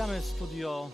Witamy w studio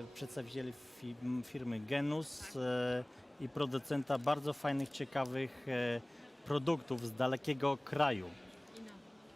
e, przedstawicieli fi- firmy Genus e, i producenta bardzo fajnych, ciekawych e, produktów z dalekiego kraju.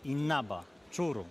Inaba, Czuru.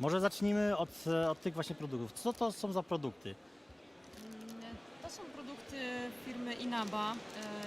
Może zacznijmy od, od tych właśnie produktów. Co to są za produkty? To są produkty firmy Inaba,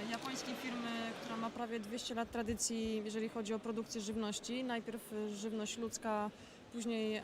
japońskiej firmy, która ma prawie 200 lat tradycji, jeżeli chodzi o produkcję żywności. Najpierw żywność ludzka, później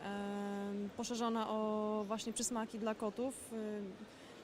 poszerzona o właśnie przysmaki dla kotów.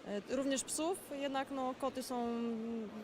e, e, Również psów, jednak no, koty są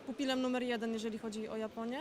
pupilem numer jeden, jeżeli chodzi o Japonię.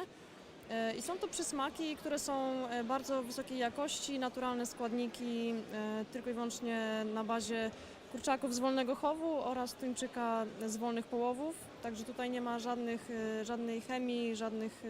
E, I są to przysmaki, które są e, bardzo wysokiej jakości, naturalne składniki, e, tylko i wyłącznie na bazie kurczaków z wolnego chowu oraz tuńczyka z wolnych połowów. Także tutaj nie ma żadnych, e, żadnej chemii, żadnych.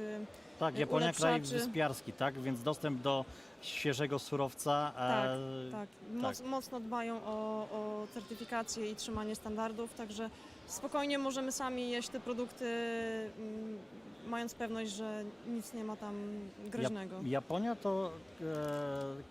Tak, Japonia kraj ulepszaczy. wyspiarski, tak? Więc dostęp do świeżego surowca. Tak, e, tak, moc, mocno dbają o, o certyfikację i trzymanie standardów, także spokojnie możemy sami jeść te produkty, mm, mając pewność, że nic nie ma tam groźnego. Jap- Japonia to e,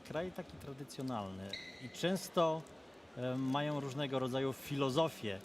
kraj taki tradycjonalny i często e, mają różnego rodzaju filozofie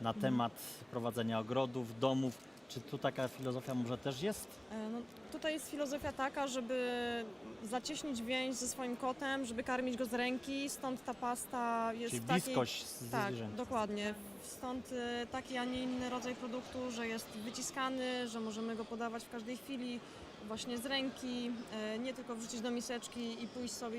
na Mhm. temat prowadzenia ogrodów, domów. Czy tu taka filozofia może też jest? E, No, tutaj jest filozofia taka, żeby zacieśnić więź ze swoim kotem, żeby karmić go z ręki, stąd ta pasta jest Czyli w takiej... bliskość z Tak, zwierzęciem. dokładnie. Stąd e, taki, a nie inny rodzaj produktu, że jest wyciskany, że możemy go podawać w każdej chwili, właśnie z ręki, e, nie tylko wrzucić do miseczki i pójść sobie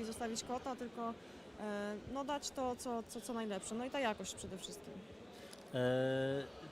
i zostawić kota, tylko no, dać to, co, co, co najlepsze. No i ta jakość przede wszystkim. E,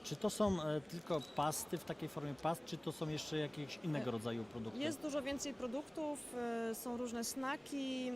czy to są e, tylko pasty w takiej formie past, czy to są jeszcze jakieś innego E, rodzaju produkty? Jest dużo więcej produktów, e, są różne snaki,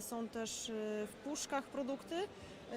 są też w puszkach produkty.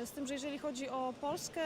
Z tym, że jeżeli chodzi o Polskę,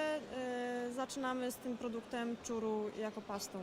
zaczynamy z tym produktem czuru jako pastą.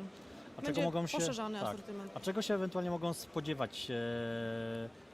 A Będzie czego mogą się, poszerzany tak. asortyment. A czego się ewentualnie mogą spodziewać e,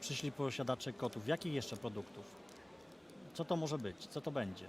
przyszli posiadacze kotów? Jakich jeszcze produktów? Co to może być? Co to będzie?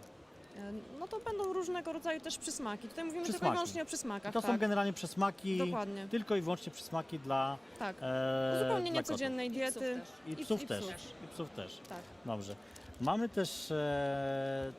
No to będą różnego rodzaju też przysmaki. Tutaj mówimy tylko Przysmaki. i wyłącznie o przysmakach. I to tak. są generalnie przysmaki, Dokładnie. tylko i wyłącznie przysmaki dla Tak. e, Zupełnie dla niecodziennej diety. I psów też. I psów też. Tak. Dobrze. Mamy też e,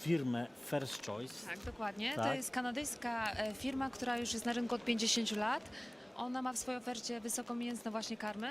firmę First Choice. Tak, dokładnie. Tak. To jest kanadyjska e, firma, która już jest na rynku od 50 lat. Ona ma w swojej ofercie wysokomięsne właśnie karmy,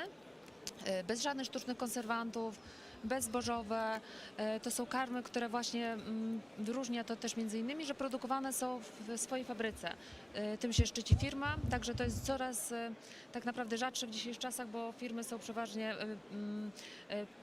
e, bez żadnych sztucznych konserwantów, bezbożowe. E, To są karmy, które właśnie mm, wyróżnia to też między innymi, że produkowane są w swojej fabryce. E, Tym się szczyci firma, także to jest coraz e, tak naprawdę rzadsze w dzisiejszych czasach, bo firmy są przeważnie, mm,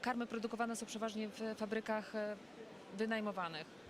karmy produkowane są przeważnie w fabrykach wynajmowanych.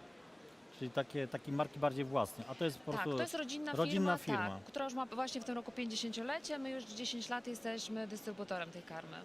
Czyli takie, takie marki bardziej własne. A to jest po Tak, prostu to jest rodzinna, rodzinna firma, firma. Tak, która już ma właśnie w tym roku 50-lecie. My już 10 lat jesteśmy dystrybutorem tej karmy.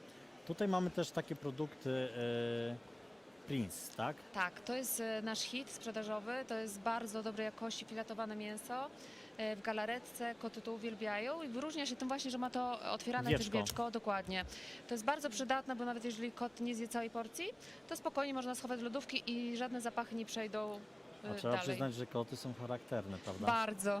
Tutaj mamy też takie produkty e, Prince, tak? Tak, to jest e, nasz hit sprzedażowy. To jest bardzo dobrej jakości filetowane mięso e, w galaretce. Koty to uwielbiają i wyróżnia się tym właśnie, że ma to otwierane też Wieczko. wieczko. Dokładnie. To jest bardzo przydatne, bo nawet jeżeli kot nie zje całej porcji, to spokojnie można schować do lodówki i żadne zapachy nie przejdą e, A trzeba dalej. przyznać, że koty są charakterne, prawda? Bardzo,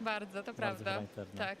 bardzo, to prawda. charakterne. Tak.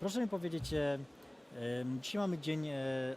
Proszę mi powiedzieć, e, dzisiaj mamy dzień e, e,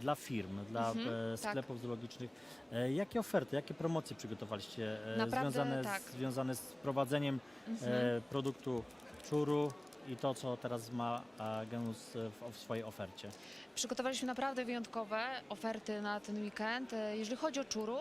dla firm, dla Mhm, e, tak. sklepów zoologicznych. E, jakie oferty, jakie promocje przygotowaliście Naprawdę związane, tak. z, związane z prowadzeniem Mhm. produktu czuru i to, co teraz ma Genus w, swojej ofercie? Przygotowaliśmy naprawdę wyjątkowe oferty na ten weekend. Jeżeli chodzi o czuru,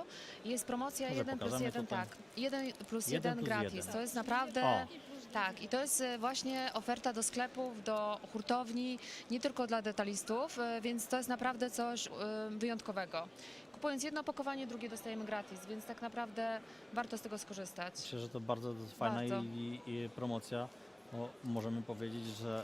jest promocja Może 1 plus pokażemy 1, tutaj. tak. 1 plus Jeden 1 plus gratis. To jest naprawdę. O. Tak, i to jest e, właśnie oferta do sklepów, do hurtowni, nie tylko dla detalistów, e, więc to jest naprawdę coś e, wyjątkowego. Kupując jedno opakowanie, drugie dostajemy gratis, więc tak naprawdę warto z tego skorzystać. Myślę, że to bardzo fajna Bardzo. I, i promocja, bo możemy powiedzieć, że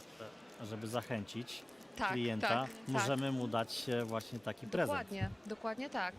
żeby zachęcić Tak, klienta, tak, możemy mu dać właśnie taki prezent. Dokładnie, dokładnie tak.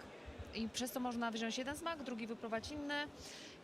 I przez to można wziąć jeden smak, drugi wypróbować inny.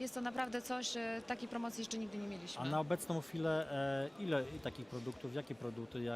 Jest to naprawdę coś, e, takiej promocji jeszcze nigdy nie mieliśmy. A na obecną chwilę e, ile takich produktów, jakie produkty e,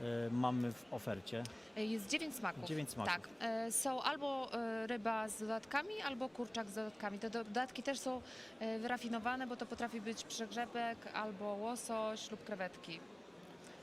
e, mamy w ofercie? Jest dziewięć smaków. Dziewięć smaków. Tak. E, Są albo e, ryba z dodatkami, albo kurczak z dodatkami. Te dodatki też są e, wyrafinowane, bo to potrafi być przegrzebek, albo łosoś lub krewetki.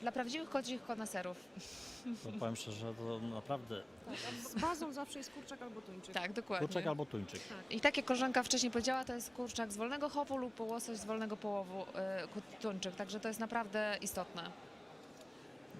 Dla prawdziwych kocich koneserów. To powiem szczerze, to naprawdę Z bazą zawsze jest kurczak albo tuńczyk. Tak, dokładnie. kurczak albo tuńczyk. I tak jak koleżanka wcześniej powiedziała, to jest kurczak z wolnego chowu lub łosoś z wolnego połowu y, ku- tuńczyk, także to jest naprawdę istotne.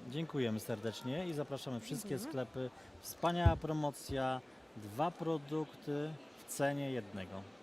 Dziękujemy serdecznie i zapraszamy wszystkie sklepy. Wspaniała promocja, dwa produkty w cenie jednego.